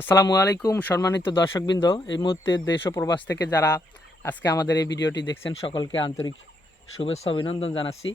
আসসালামু আলাইকুম সম্মানিত দর্শকবৃন্দ। এই মুহূর্তে দেশ ও প্রবাস থেকে যারা আজকে আমাদের এই ভিডিওটি দেখছেন, সকলকে আন্তরিক শুভেচ্ছা অভিনন্দন জানাচ্ছি।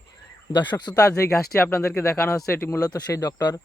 দর্শক শ্রোতা যে ঘাসটি আপনাদেরকে দেখানো হচ্ছে, এটি মূলত সেই ডক্টর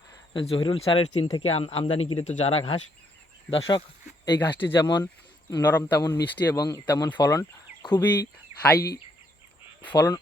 জহিরুল স্যারের চীন থেকে আম- আমদানিকৃত যারা ঘাস। দর্শক, এই ঘাসটি যেমন নরম, তেমন মিষ্টি এবং তেমন ফলন, খুবই হাই ফলন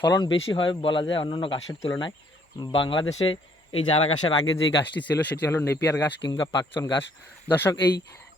ফলন বেশি হয় বলা যায় অন্যান্য ঘাসের তুলনায়। বাংলাদেশে এই জারা গাছের আগে যে গাছটি ছিল সেটি হলো নেপিয়ার গাছ কিংবা পাকচন গাছ। দর্শক, এই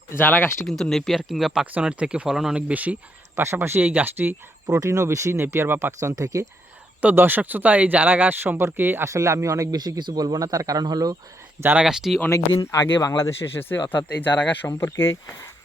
জারা গাছটি কিন্তু নেপিয়ার কিংবা পাকচনের থেকে ফলন অনেক বেশি। পাশাপাশি এই গাছটি প্রোটিনও বেশি নেপিয়ার বা পাকচন থেকে। তো দর্শক শ্রোতা, এই জারা গাছ সম্পর্কে আসলে আমি অনেক বেশি কিছু বলব না। তার কারণ হলো জারা গাছটি অনেক দিন আগে বাংলাদেশে এসেছে। অর্থাৎ এই জারা গাছ সম্পর্কে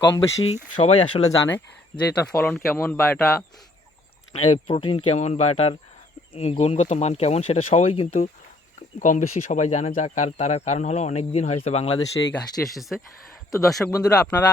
কম বেশি সবাই আসলে জানে যে এটার ফলন কেমন বা এটা প্রোটিন কেমন বা এটার গুণগত মান কেমন সেটা সবাই কিন্তু কম বেশি সবাই জানে যা কার, তার কারণ হলো অনেক দিন হয়েছে বাংলাদেশে এই ঘাসটি এসেছে। তো দর্শক বন্ধুরা, আপনারা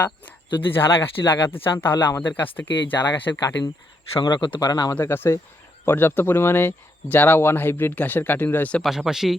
যদি জারা গাছটি লাগাতে চান, তাহলে আমাদের কাছ থেকে এই জারা গাছের কাটিং সংগ্রহ করতে পারেন। আমাদের কাছে পর্যাপ্ত পরিমাণে যারা ওয়ান হাইব্রিড ঘাসের কাটিং রয়েছে, পাশাপাশি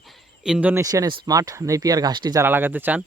ইন্দোনেশিয়ান স্মার্ট নেপিয়ার ঘাসটি যারা লাগাতে চান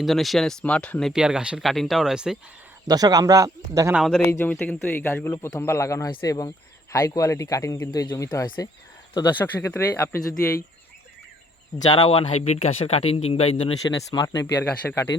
ইন্দোনেশিয়ান স্মার্ট নেপিয়ার ঘাসের কাটিংটাও রয়েছে। দর্শক, আমরা দেখেন আমাদের এই জমিতে কিন্তু এই গাছগুলো প্রথমবার লাগানো হয়েছে এবং হাই কোয়ালিটি কাটিং কিন্তু এই জমিতে হয়েছে। তো দর্শক, সেক্ষেত্রে আপনি যদি এই জারা ওয়ান হাইব্রিড ঘাসের কাটিং কিংবা ইন্দোনেশিয়ান স্মার্ট নেপিয়ার ঘাসের কাটিং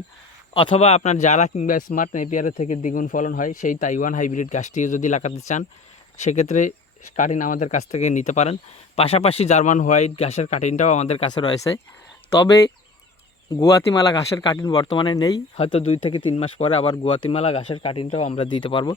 অথবা আপনার জারা কিংবা স্মার্ট নেপিয়ারের থেকে দ্বিগুণ ফলন হয়, সেই তাইওয়ান হাইব্রিড গাছটিও যদি লাগাতে চান, সেক্ষেত্রে কাটিং আমাদের কাছ থেকে নিতে পারেন। পাশাপাশি জার্মান হোয়াইট ঘাসের কাটিংটাও আমাদের কাছে রয়েছে। তবে গুয়াতিমালা ঘাসের কাটিং বর্তমানে নেই, হয়তো দুই থেকে তিন মাস পরে আবার গুয়াতিমালা ঘাসের কাটিংটাও আমরা দিতে পারব।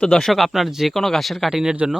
তো দর্শক, আপনার যে কোনো ঘাসের কাটিংয়ের জন্য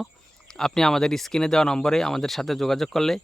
আপনি আমাদের স্ক্রিনে দেওয়া নম্বরে আমাদের সাথে যোগাযোগ করলে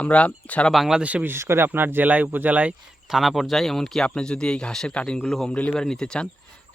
আমরা সারা বাংলাদেশে বিশেষ করে আপনার জেলায়, উপজেলায়, থানা পর্যায়ে, এমনকি আপনি যদি এই ঘাসের কাটিংগুলো হোম ডেলিভারি নিতে চান,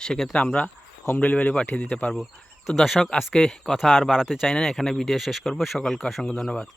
সেক্ষেত্রে আমরা হোম ডেলিভারি পাঠিয়ে দিতে পারব। তো দর্শক, আজকে কথা আর বাড়াতে চাই না, এখানে ভিডিও শেষ করব। সকলকে অসংখ্য ধন্যবাদ।